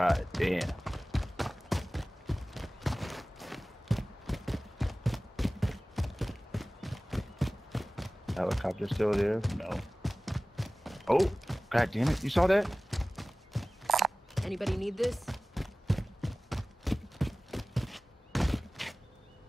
God damn. Helicopter still there? No. Oh, god damn it. You saw that? Anybody need this?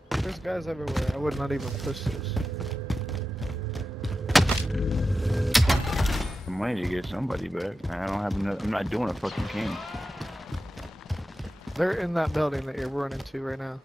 There's guys everywhere. I would not even push this. I might need to get somebody back. I don't have enough. I'm not doing a fucking king. They're in that building that you're running to right now.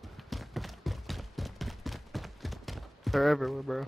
They're everywhere, bro.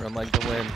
Run like the wind.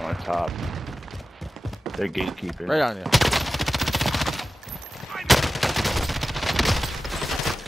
On top. They're gatekeeping. Right on you.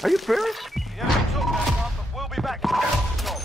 Are you serious? The enemy took that one, but we'll be back to finish the job.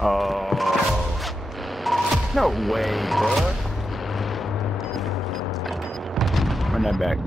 Oh. No way, bro. That back.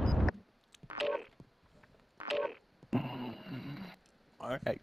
All right.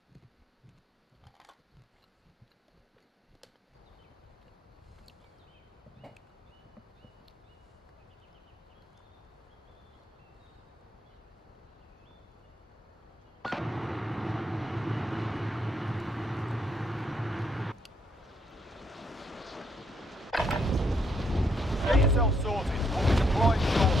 Get yourself sorted. We'll be deploying shortly.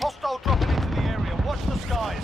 Hostile dropping into the area. Watch the skies.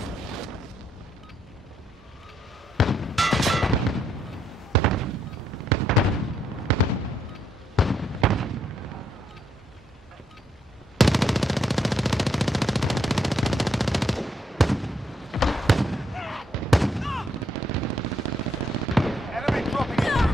Enemy dropping into the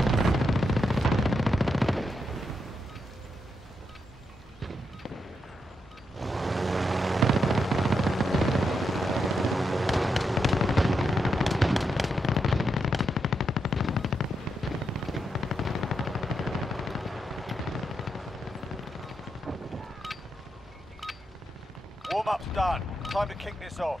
AO. Warm-up's done. Time to kick this off.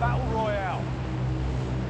Battle Royale.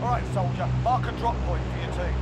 Alright, soldier, mark a drop point for your team.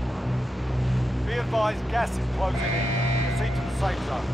Be advised, gas is closing in. Proceed to the safe zone.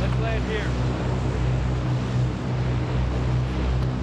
Let's land here.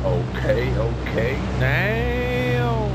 Okay, okay. Damn.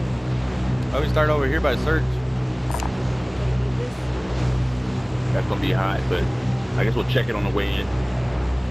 Oh, we start over here by search. Anybody need this? That's gonna be hot, but I guess we'll check it on the way in.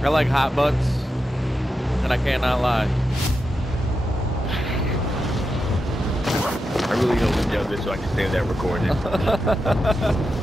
I like hot butts, and I cannot lie. I really hope we done this so I can save that recording.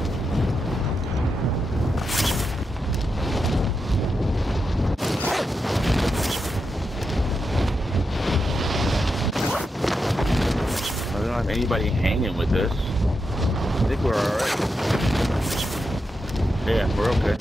anybody hanging with us. I think we're alright. Yeah, we're okay.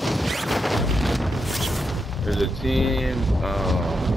There's a team, uh,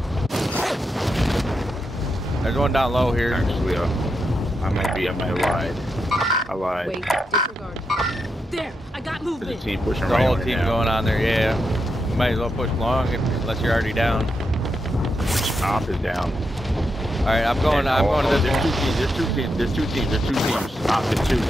There's one down low here. actually, uh, I might be, I might have lied. I lied. Wait, disregard. There, I got There's a movement. team pushing The right whole on team now. going on there, yeah. You might as well push long unless you're already down. Op is down. All right, I'm going. I'm going. To there's, two teams. There's two teams. There's two teams. There's two teams. Stop the two.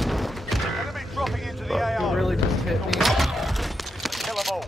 Enemy dropping into the AR. You really just hit me. Kill them all.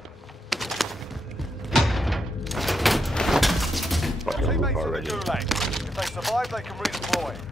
Teammates in the gulag. If they survive, they can redeploy.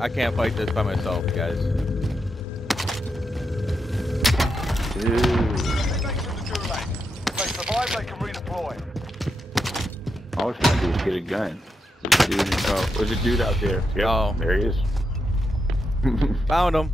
I can't fight this by myself, guys. Dude. Get back to the gulag. If they survive, they can redeploy. All I was trying to do is get a gun. There's a dude, oh, there's a dude out there. Yep, Oh. there he is. Found him.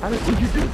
How did, what'd you do?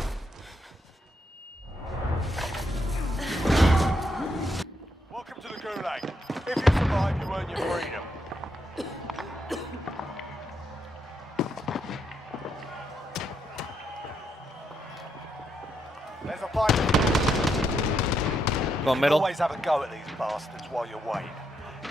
Middle. Always have a go at these bastards while you're waiting.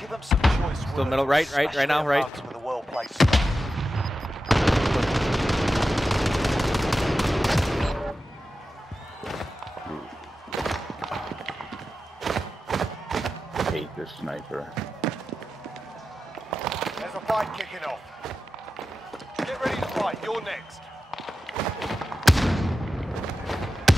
Give them some choice Still words. middle, right, right, right now, right. With a well-placed hate this sniper.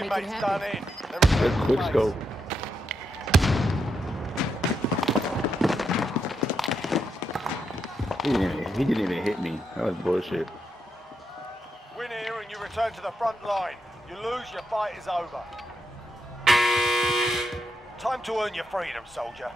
Make it teammates done happen. in. They're Good quick place. scope. He didn't, even, he didn't even hit me. That was bullshit. Win here and you return to the front line. You lose, your fight is over. Time to earn your freedom, soldier.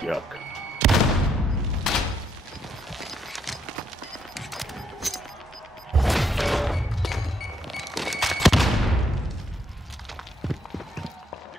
Yuck.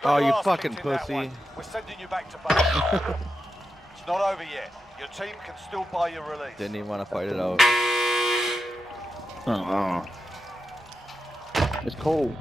Oh, you fucking kicked in that pussy. We're sending you back to base. it's not over yet. Your team can still buy your release. Didn't even want to fight it out. Uh-uh. It's cold.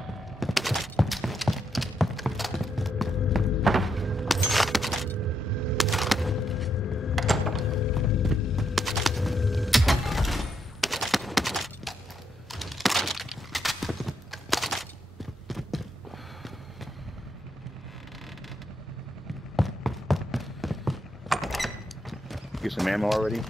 Ammo already?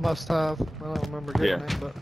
Must have. I don't remember getting Yeah. it, but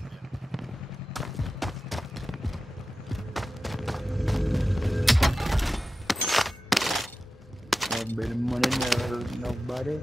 Nobody money, never hurt nobody.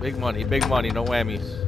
Big money, big money, no whammies.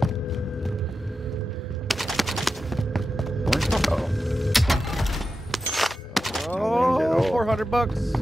All. 400 bucks.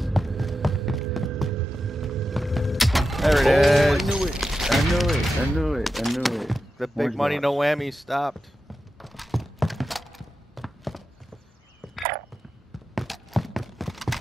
There it Oh, is. I knew it. I knew it. I knew it. I knew it. The big Orange money, box. no whammies stopped.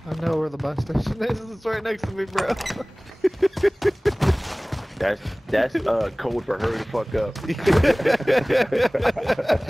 I know where the bus station is. It's right next to me, bro. That's that's uh code for hurry the fuck up.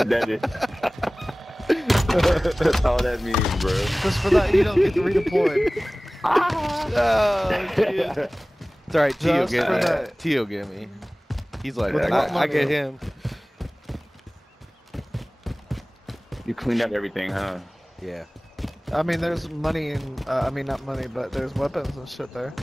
that is. That's all that means, bro. Just for that, you don't get to redeploy. Oh, shit. It's alright, Tio Just get me. that. Tio get me. He's like, With I, what I get him. You cleaned up everything, huh? Yeah. I mean, there's money in. Uh, I mean, not money, but there's weapons and shit there.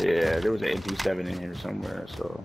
Yeah, there was an MP7 in here somewhere, so.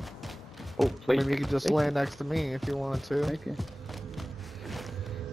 Oh, please. Maybe you could just Thank lay next to me if you wanted to.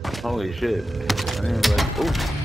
Thank you. Holy shit. I didn't realize. Oh,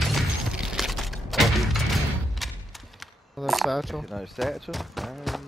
Another satchel. Another statue. Nice.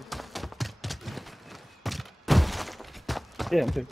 yeah, I'm good.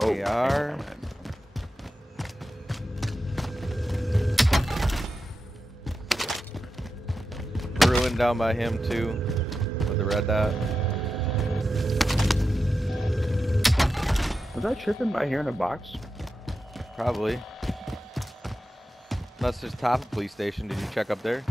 Oh, AR. man. Bruin down by him too, read that. Was I tripping by hearing a box? Probably. Unless there's top of police station. Did you check up there?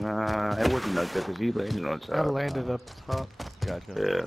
Nah, it wasn't like that because he landed on top. I landed up top. Gotcha. Yeah.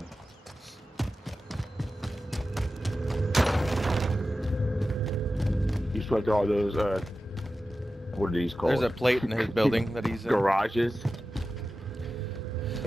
You swept all those, uh, what are these called? There's a plate in his building that he's in. Garages.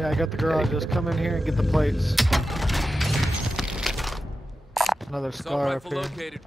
Yeah, I got the garage. Just Come in here and get the plates. Another scar up rifle here. located.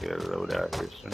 Get a load out here soon.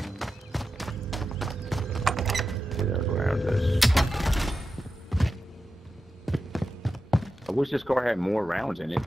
Get that around us. I wish this car had more rounds in it.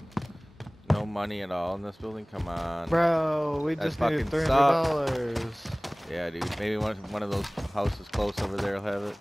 No money at all in this building. Come on. Bro, we That just needed fucking three hundred sucks. dollars. Yeah, dude. Maybe one one of those houses close over there will have it.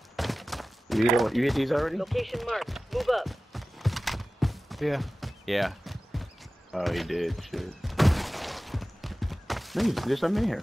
You hit, you hit these already? Location marked. Move up. Yeah. Yeah. Oh, he did. Shit. Man, there's something in here.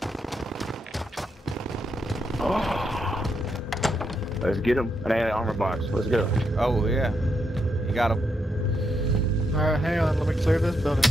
Oh. Let's get him. And I had an armor box. Let's go. Oh yeah. You got him. All right, hang on. Let me clear this building.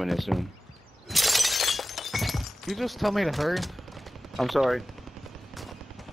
Coming in soon. You just tell me to hurry. I'm sorry.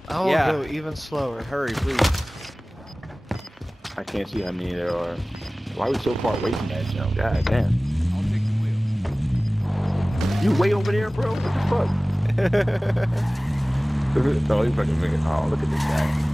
I will Yeah. go even slower. Hurry, please. I can't see how many there are. Why are we so far away from that jump? God damn. I'll take the wheel. You way over there, bro? What the fuck? oh, he's fucking big. Oh, look at this guy.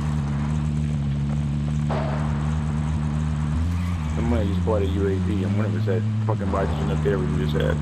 Somebody just bought a UAV and one of us had fucking Bison up there we just had.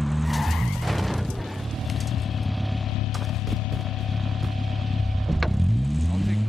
I'll take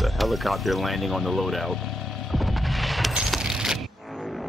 the. The helicopter landing on the loadout.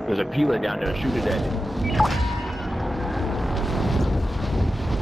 There's a peeler down there. Shoot it at it.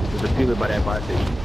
There's a peeler by that fire station.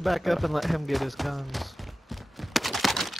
Should back up and let him get his guns.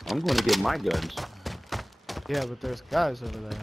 I'm going to get my guns. Yeah, but there's guys over there.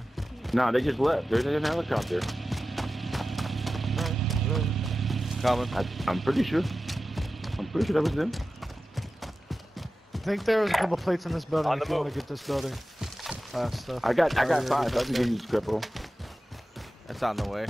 No, they just left. There's an helicopter. Coming. I, I'm pretty sure. I'm pretty sure that was them. I think there was a couple plates in this building On if the you want to get this building. Uh, stuff. I got I got five. I can that. give you Scripple. That's on the way.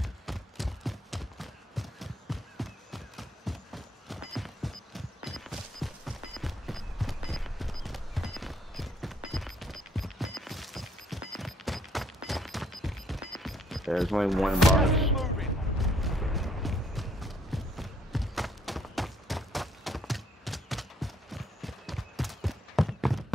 There's only one box. Moving.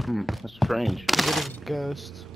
Hmm, that's strange. Getting ghost.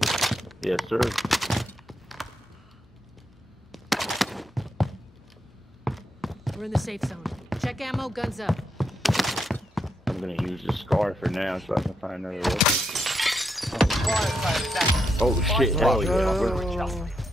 Yes, sir. We're in the safe zone. Check ammo, guns up. I'm gonna use the scar for now so I can find another weapon. Fire sale is active. Oh shit! Hell yeah!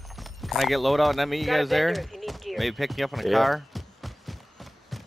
Can I get loadout and then meet you Got guys there? vendor if you need gear. Maybe pick you up in a Yeah. car?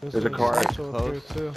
There's a car satchel close. too.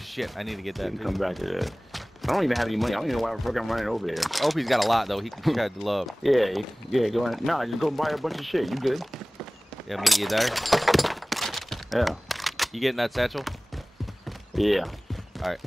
Shit, I need to get that. come back to that. I don't even have any money. I don't even know why the fuck I'm running over there. Opie's got a lot though. He can spread the love. Yeah, yeah. Go on. Nah, just go buy a bunch of shit. You good? Yeah, meet you there. Yeah. You getting that satchel? Yeah. All right.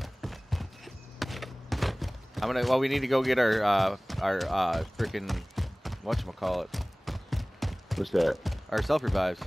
I'm gonna. Well, we need to go get our uh, our uh, freaking whatchamacallit, What's that? our self revives.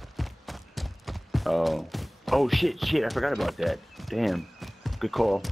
Oh. Oh shit! Shit! I forgot about that. Damn. Good call.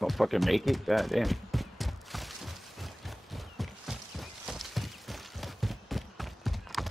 Don't fucking make it. God damn.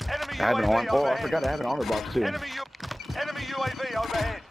Enemy I have an UAV arm. Oh, I forgot I have an armor box too. Enemy, U- enemy UAV overhead.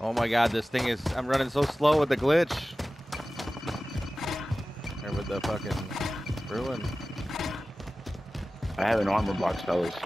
Oh my god, this thing is. I'm running so slow with the glitch. Or with the fucking ruin. I have an armor box, fellas.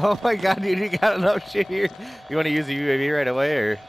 Oh my god, dude, you got enough shit here. You want to use the UAV right away, or?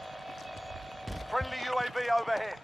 Friendly UAV overhead.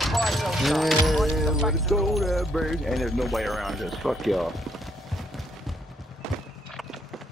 Fire sale charge. Right to the let's factory. go there, bird. And there's nobody around us. Fuck y'all.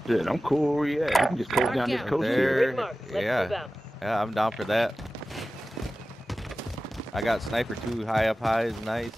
Dude, I'm cool where you at. We can just close down this coast here. There, Ring mark. Let's move yeah, yeah, I'm down for that. I got sniper two high up highs, nice.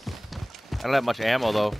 I don't have much ammo though.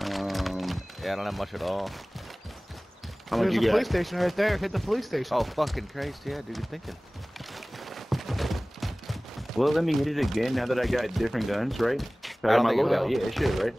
Um, Yeah, I don't have much at all. how much There's you a police station right there. Hit the police station. Oh fucking Christ, yeah, dude, you're thinking. Well, let me hit it again now that I got different guns, right? I I don't my loadout. Yeah, it should, right?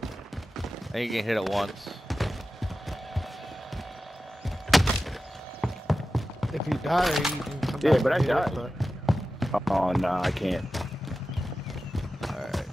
I think you can hit it once. If you die, you can come Yeah, back but I and hit died. it, Oh, no, I can't. Alright.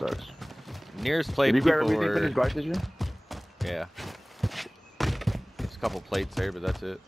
Sucks. Nearest plate Did you grab people everything for this guy, did you? yeah. There's a couple plates there, but that's it.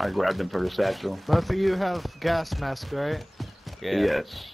I grabbed them for the satchel. Both of you have gas mask, right? Yeah. Yes.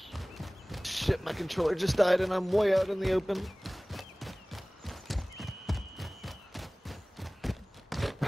Shit, my controller just died and I'm way out in the open.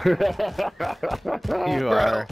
You are.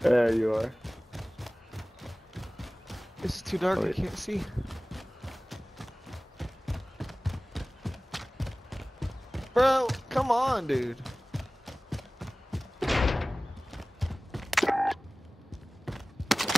There you are. It's too dark, Oh, I can't see. Bro, come on, dude.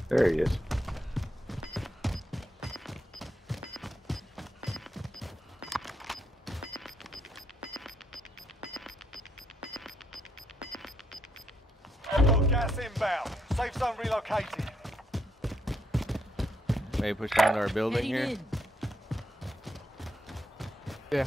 There he is. Got gas inbound. Safe zone relocated. Maybe push down to our building Heading here. in. Yeah.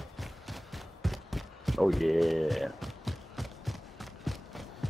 Oh, yeah.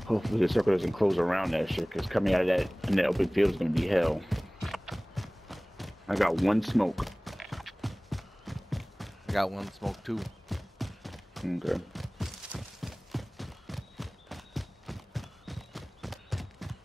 Hopefully the circle doesn't close around that shit, because coming out of that in that open field is going to be hell. I got one smoke. I got one smoke too. Okay.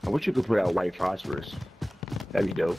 I wish you could put out white phosphorus. That'd be dope.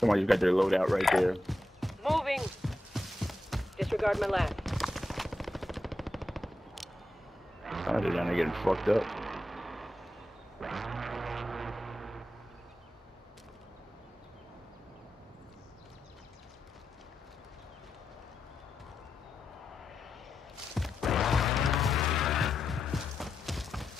Somebody's got their loadout right there. Moving. Disregard my last. Down there getting fucked up.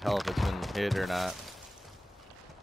Can't tell if it's been hit or not.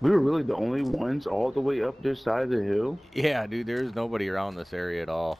We were really the only ones all the way up this side of the hill. Yeah, dude, there's nobody around this area at all.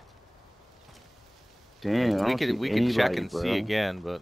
Damn, we could we could check and bro. see again, but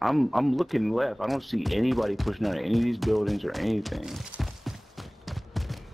I'm I'm looking left. I don't see anybody pushing out of any of these buildings or anything.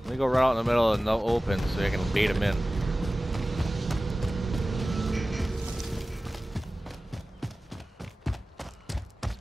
let me go right out in the middle of no open so I can bait them in.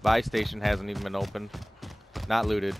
Buy station hasn't even been opened. Not looted.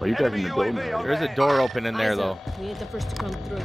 Are you guys in the Enemy building? There's a door open in there though. We ain't the first to come through.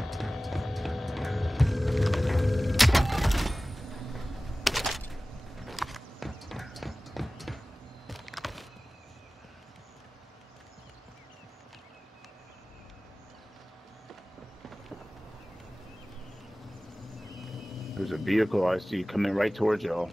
Vehicle I see coming right towards y'all.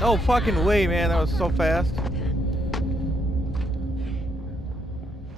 No fucking way, man. That was so fast.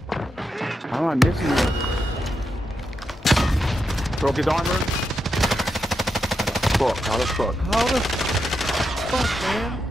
How am I missing this? Broke his armor. Fuck, how the fuck? How the fuck, man?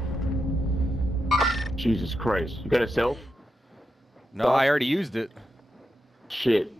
Jesus Christ. You got a self? No, I already used it. Shit.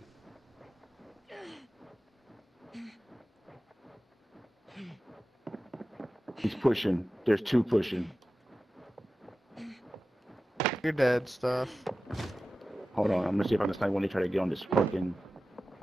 He's pushing. There's two pushing. You're dead stuff. Hold on, I'm gonna see if I can snipe when they try to get on this fucking.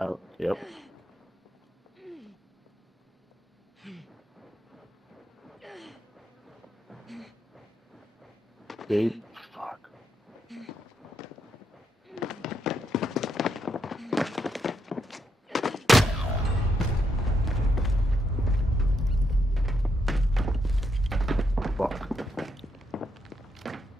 Oh, yep. Babe,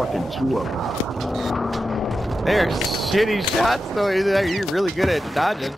fucking two of them. They're shitty shots though. You're you're really good at dodging. Is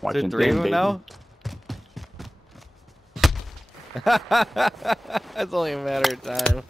Watching three of them, them now? That's only a matter of time.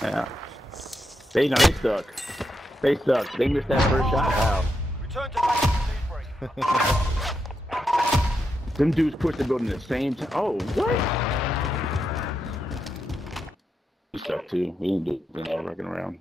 Yeah. They no, they suck. They suck. They missed that first shot. Wow. Return to base and. Them dudes pushed the building at the same time. Oh, what? We suck too. We didn't do we didn't around.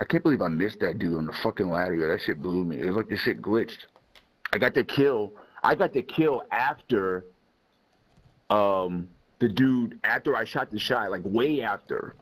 I can't believe I missed that dude on the fucking ladder. That shit blew me. It was like the shit glitched. I got the kill. I got the kill after um the dude after I shot the shot, like way after.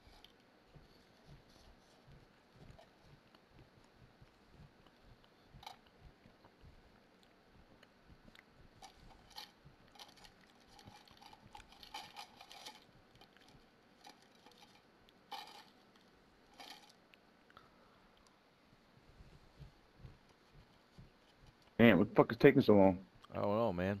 Damn, what the fuck is taking so long? I don't know, man.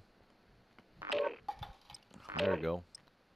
There we go.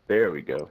There we go.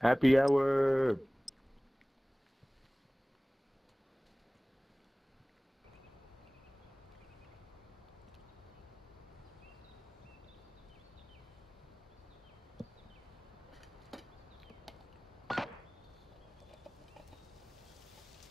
Happy hour.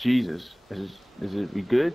Jesus, is is it we good?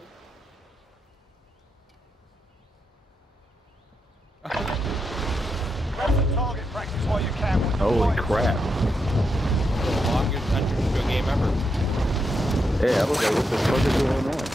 Holy crap! The longest entrance to a game ever. Yeah, I was like, what the fuck is going on?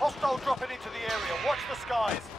Hostile dropping into the area. Watch the skies.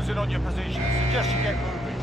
closing on your position. Suggest you get moving.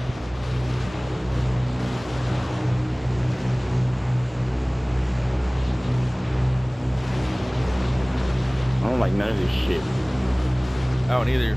I don't like none of this shit. I don't either.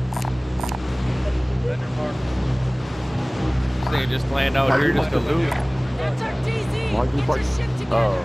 They just land out here just to lose. That's our DZ! Get your shit together! Oh.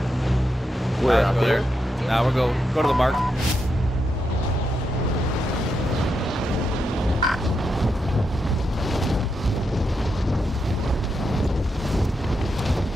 Where? Right, out there? Nah, we'll go, go to the mark.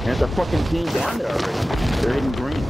There's a fucking team down there already. They're hitting green.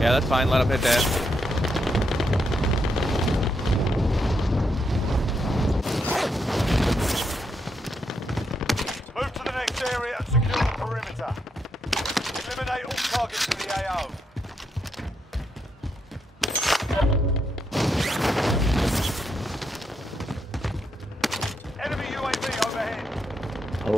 Yeah, that's fine. Let him hit that.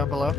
Down below.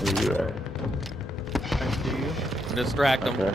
Where you at? Thanks to you. Distract him. Okay.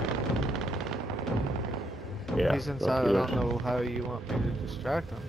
Yeah. He's inside. I don't know how you want me to distract him.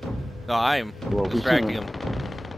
No, I'm Well, distracting can- him.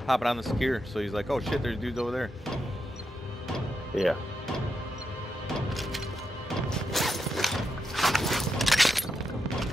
Hopping on the secure, so he's like, "Oh shit, there's dudes over there." Yeah.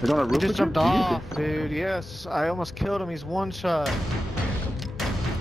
They're on a He just jumped off, dude. Yes, I almost killed him. He's one shot.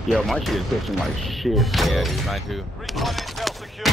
Yo, my shit is glitching like shit. Yeah, he's mine too. Recon intel secure.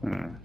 Hmm.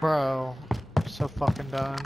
Bro, I'm so fucking done.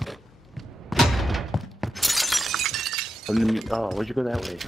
And then Oh, where'd you go that way?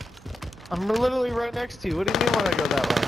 I'm literally right next to you. What do you mean when I go that way?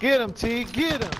Get him, T. Get him.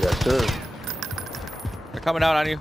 Yes, sir. They're coming out on you.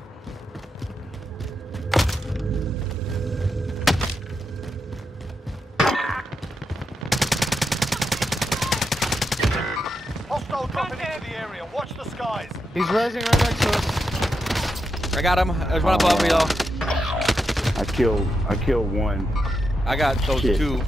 Hostile dropping into the area. Watch the skies. He's rising right next to us. I got him. There's one above me though. I killed. I killed one. I got those Shit. two.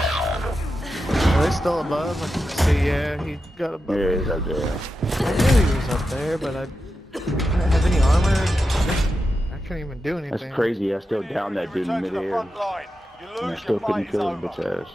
Are they still above? I can see. Yeah, he got above. Yeah, he's up there. I knew he was up there, but I didn't have any armor. I couldn't even do anything. That's crazy. I still down that dude in Return to midair, front line. You and I lose, still your couldn't kill his over. bitch ass.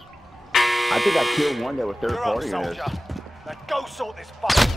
I think I killed one that was third You're up, party in this. soldier. Now go sort this fuck.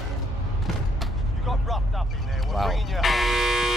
You got roughed up in there. We're Wow. bringing you home.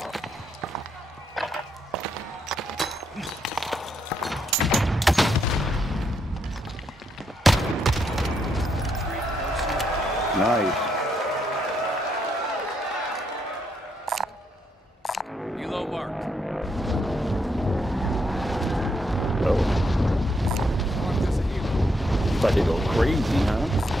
Crazy, huh?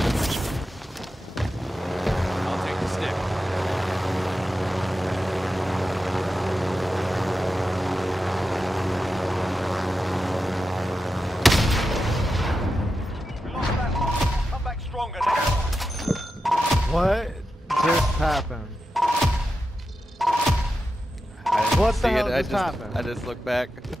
Happened? I just looked back.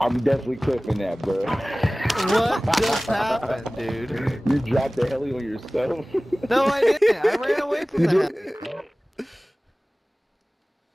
I'm definitely clipping that, bro. What just happened, dude? You dropped the heli on yourself. No, I didn't. I ran away from You that.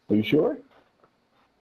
Are you sure?